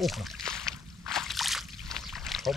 Ủa. Không. Không.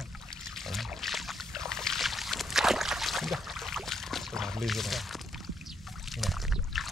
Tôi làm lên rồi này.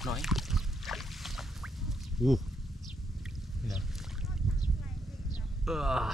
nói Ủa. Ờ, này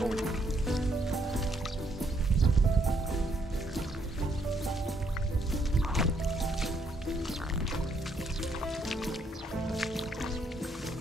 はい。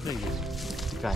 はい。次回。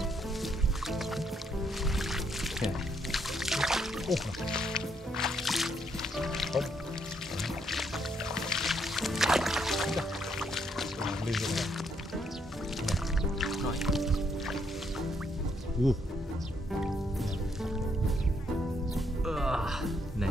Này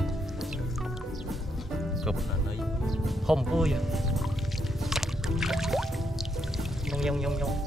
Cụp. là nơi không vui à nhông nhông nhông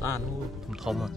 สะอาดโอ้ผมทอมอะ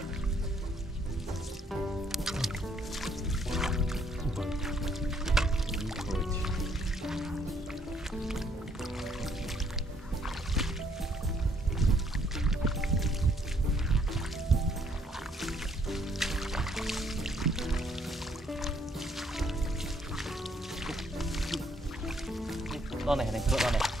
ตอนไหนในรถตอนไหน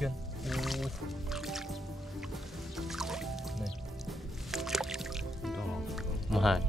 chuyên này hai.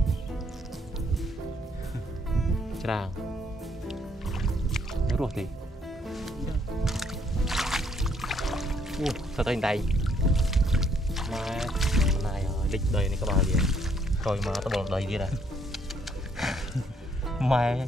Tràng nó ruột thì u sao tới đây mà này địch đây này các bạn liền. Coi mà tao bỏ đầy đi này. Mẹ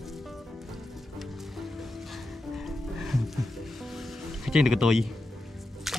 cái trên được cái tôi. đi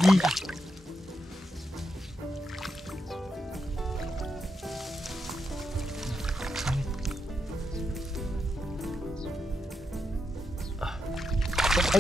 Ây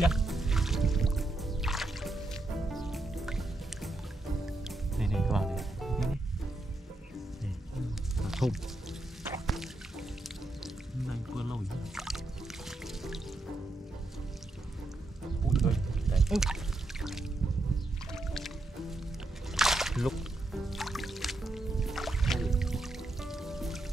da Đây này các bạn này Đây này Đây Là thùng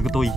くるとい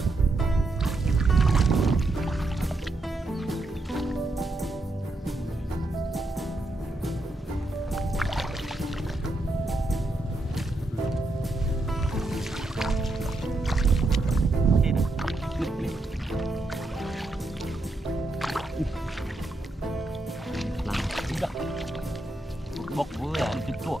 僕はやるってと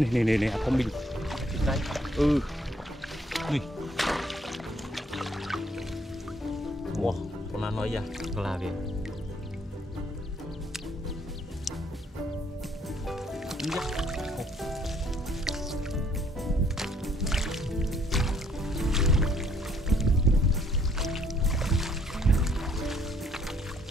này này này à, này con mình ừ. Này. Wow con nói ra là việc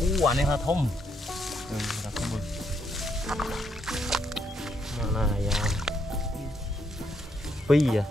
อู้หวานในกระทมเออกระทมบุญมายาปี้อะ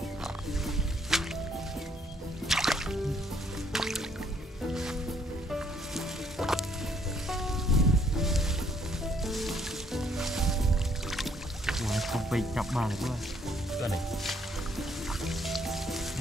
ไปจับมาเลยด้วยก็เลย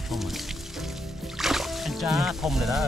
ทมเลยจ้าทมเลยนะ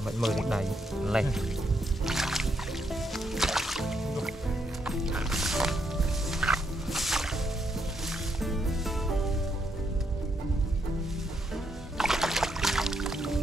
mà mình mời được đầy lạnh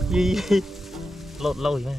gì lột lâu rồi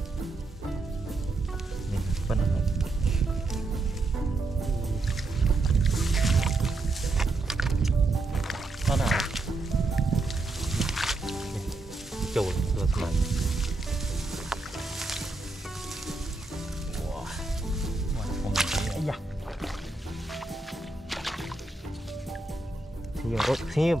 yoroksim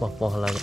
poh poh lagi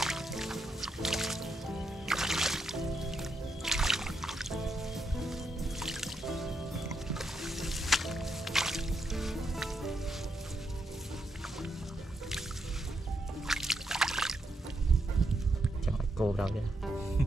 Trời, cô đâu vậy?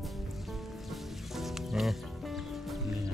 nè. Nè.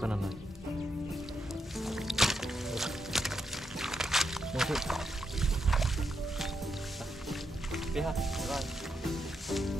Con này. đi ha. Rồi.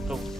Trùng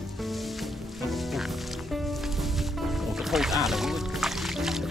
ủa, cái khâu à là cũng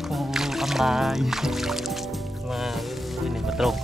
khâu âm bài mà cái này mà trùng